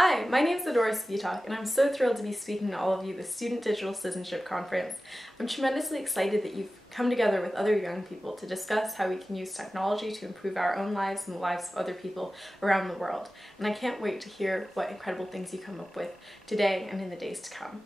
Hi, my name is Adora Svitak, and I'm so thrilled to be speaking to all of you at the Student Digital Citizenship Conference. I'm tremendously excited that you've come together with other young people to discuss how we can use technology to improve our own lives and the lives of other people around the world. And I can't wait to hear what incredible things you come up with today and in the days to come.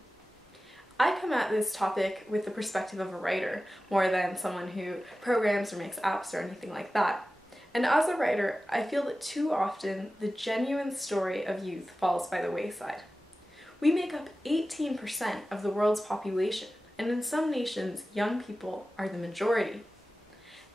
I come at this topic with the perspective of a writer more than someone who programs or makes apps or anything like that. And as a writer, I feel that too often the genuine story of youth falls by the wayside. We make up 18% of the world's population, and in some nations, young people are the majority.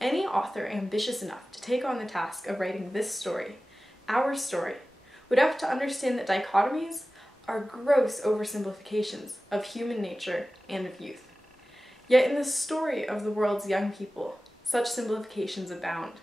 Any author ambitious enough to take on the task of writing this story, our story, would have to understand that dichotomies are gross oversimplifications of human nature and of youth. Yet in the story of the world's young people, such simplifications abound.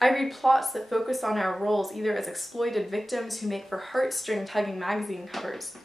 I read plots that focus on our roles either as exploited victims who make for heartstring tugging magazine covers,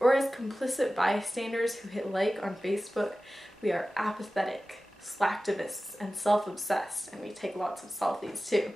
or as complicit bystanders who hit like on Facebook. We are apathetic, slacktivists, and self-obsessed, and we take lots of selfies too.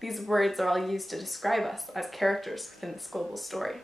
These words are all used to describe us as characters within this global story.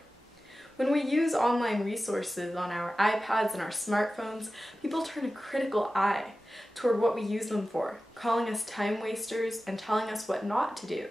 When we use online resources on our iPads and our smartphones, people turn a critical eye toward what we use them for, calling us time wasters and telling us what not to do,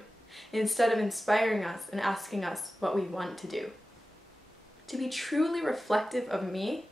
instead of inspiring us and asking us what we want to do. To be truly reflective of me,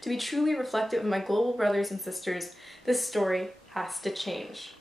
to be truly reflective of my global brothers and sisters, this story has to change.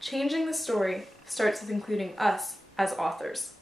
Changing the story starts with including us as authors.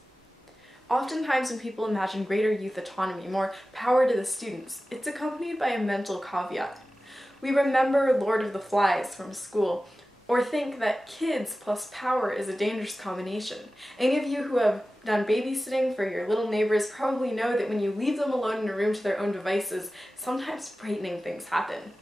Oftentimes when people imagine greater youth autonomy, more power to the students, it's accompanied by a mental caveat. We remember Lord of the Flies from school, or think that kids plus power is a dangerous combination. Any of you who have done babysitting for your little neighbors probably know that when you leave them alone in a room to their own devices, sometimes frightening things happen.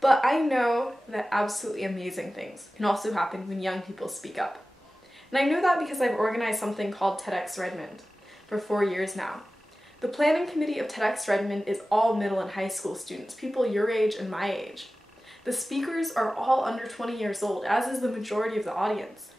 But I know that absolutely amazing things can also happen when young people speak up. And I know that because I've organized something called TEDx Redmond for four years now. The planning committee of TEDx Redmond is all middle and high school students, people your age and my age. The speakers are all under 20 years old, as is the majority of the audience.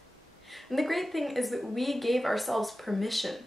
And the great thing is that we gave ourselves permission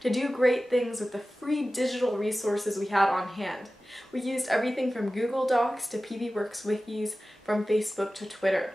to do great things with the free digital resources we had on hand. We used everything from Google Docs to PBWorks wikis, from Facebook to Twitter.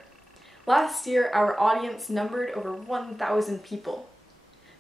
Last year, our audience numbered over 1,000 people.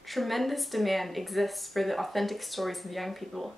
Tremendous demand exists for the authentic stories of young people,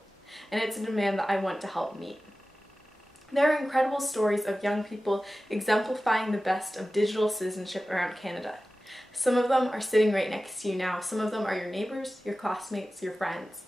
and it's a demand that I want to help meet. There are incredible stories of young people exemplifying the best of digital citizenship around Canada. Some of them are sitting right next to you now. Some of them are your neighbors, your classmates, your friends.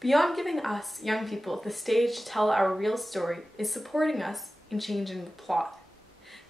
Beyond giving us, young people, the stage to tell our real story is supporting us in changing the plot.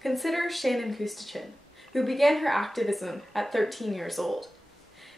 Consider Shannon Koostachin, who began her activism at 13 years old.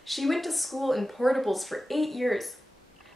She went to school in portables for eight years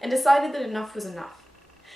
and decided that enough was enough.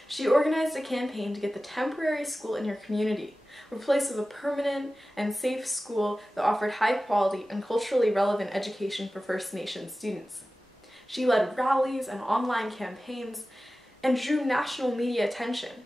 She organized a campaign to get the temporary school in her community replaced with a permanent and safe school that offered high quality and culturally relevant education for First Nations students. She led rallies and online campaigns and drew national media attention.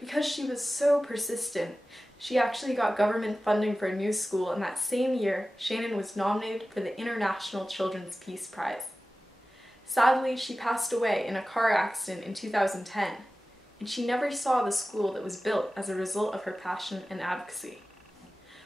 Because she was so persistent, she actually got government funding for a new school and that same year, Shannon was nominated for the International Children's Peace Prize. Sadly, she passed away in a car accident in 2010, and she never saw the school that was built as a result of her passion and advocacy.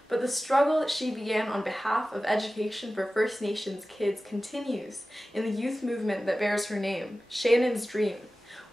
But the struggle that she began on behalf of education for First Nations kids continues in the youth movement that bears her name, Shannon's Dream,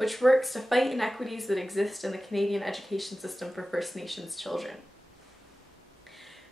which works to fight inequities that exist in the Canadian education system for First Nations children.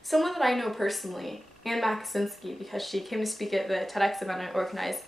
Someone that I know personally, Anne Makosinski, because she came to speak at the TEDx event I organized,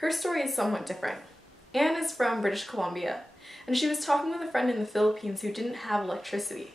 her story is somewhat different. Anne is from British Columbia, and she was talking with a friend in the Philippines who didn't have electricity.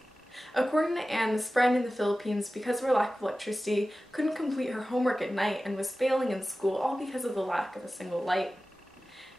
According to Anne, this friend in the Philippines, because of her lack of electricity, couldn't complete her homework at night and was failing in school, all because of the lack of a single light.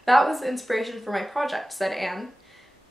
That was the inspiration for my project, said Anne.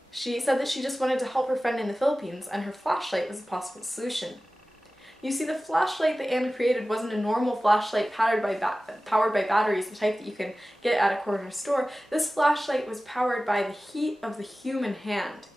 She said that she just wanted to help her friend in the Philippines and her flashlight was a possible solution. You see, the flashlight that Anne created wasn't a normal flashlight powered by, powered by batteries, the type that you can get at a corner store. This flashlight was powered by the heat of the human hand.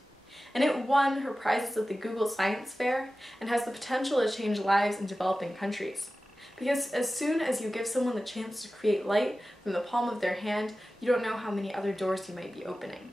And it won her prizes at the Google Science Fair and has the potential to change lives in developing countries. Because as soon as you give someone the chance to create light from the palm of their hand, you don't know how many other doors you might be opening.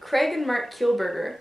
Craig and Mark Kielburger,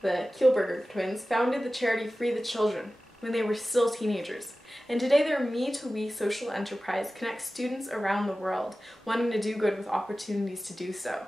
the Kielburger twins, founded the charity Free the Children when they were still teenagers. And today their Me to We social enterprise connects students around the world wanting to do good with opportunities to do so.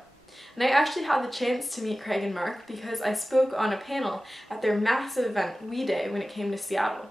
And I actually had the chance to meet Craig and Mark because I spoke on a panel at their massive event, We Day, when it came to Seattle.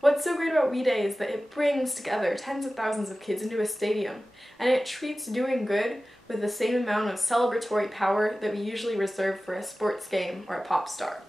What's so great about We Day is that it brings together tens of thousands of kids into a stadium, and it treats doing good with the same amount of celebratory power that we usually reserve for a sports game or a pop star.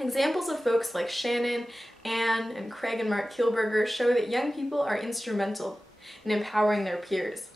Examples of folks like Shannon, Anne, and Craig and Mark Kielburger show that young people are instrumental in empowering their peers.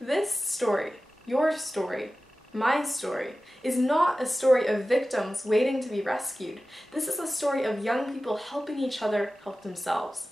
This story, your story, my story, is not a story of victims waiting to be rescued. This is a story of young people helping each other help themselves.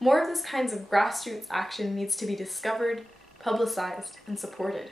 More of this kinds of grassroots action needs to be discovered, publicized, and supported.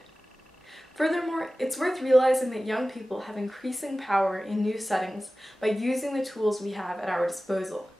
Furthermore, it's worth realizing that young people have increasing power in new settings by using the tools we have at our disposal.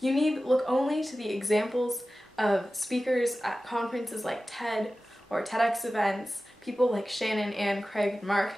You need look only to the examples of speakers at conferences like TED or TEDx events, people like Shannon, Anne, Craig, and Mark,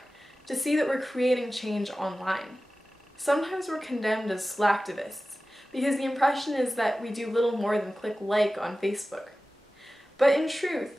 to see that we're creating change online. Sometimes we're condemned as slacktivists, because the impression is that we do little more than click like on Facebook. But in truth,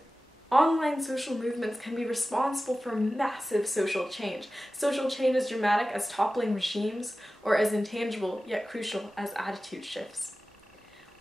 online social movements can be responsible for massive social change. Social change as dramatic as toppling regimes, or as intangible yet crucial as attitude shifts.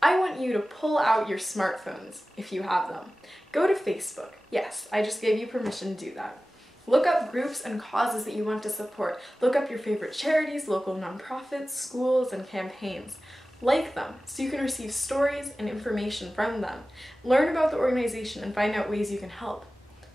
I want you to pull out your smartphones if you have them. Go to Facebook. Yes, I just gave you permission to do that. Look up groups and causes that you want to support. Look up your favorite charities, local nonprofits, schools, and campaigns. Like them so you can receive stories and information from them. Learn about the organization and find out ways you can help.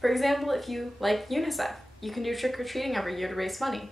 For example, if you like UNICEF, you can do trick or treating every year to raise money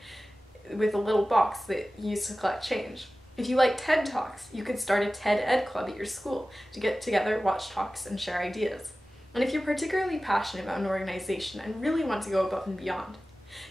with a little box that you use to collect change. If you like TED Talks, you could start a TED Ed Club at your school to get together, watch talks, and share ideas. And if you're particularly passionate about an organization and really want to go above and beyond,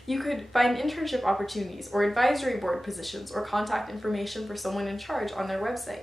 you could find internship opportunities or advisory board positions or contact information for someone in charge on their website.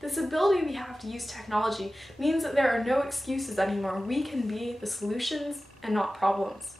This ability we have to use technology means that there are no excuses anymore. We can be the solutions and not problems.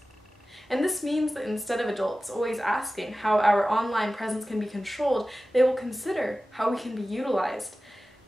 And this means that instead of adults always asking how our online presence can be controlled, they will consider how we can be utilized,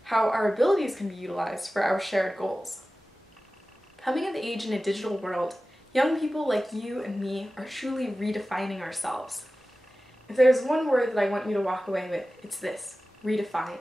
how our abilities can be utilized for our shared goals. Coming of age in a digital world Young people like you and me are truly redefining ourselves. If there's one word that I want you to walk away with, it's this redefine.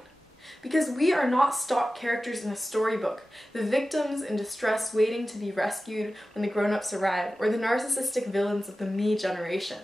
Because we are not stock characters in a storybook, the victims in distress waiting to be rescued when the grown ups arrive, or the narcissistic villains of the me generation.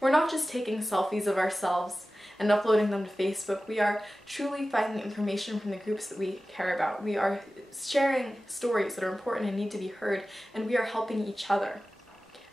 We're not just taking selfies of ourselves and uploading them to Facebook. We are truly finding information from the groups that we care about. We are sharing stories that are important and need to be heard, and we are helping each other.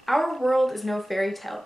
Our world is no fairy tale.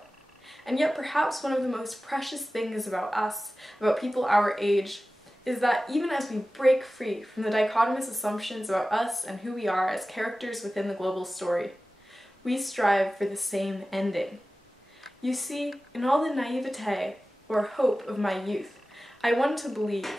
And yet, perhaps one of the most precious things about us, about people our age, is that even as we break free from the dichotomous assumptions about us and who we are as characters within the global story, we strive for the same ending. You see, in all the naivete or hope of my youth, I want to believe,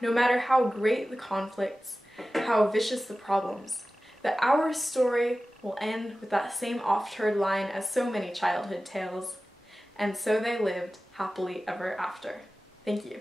no matter how great the conflicts, how vicious the problems, that our story will end with that same oft-heard line as so many childhood tales, and so they lived happily ever after. Thank you.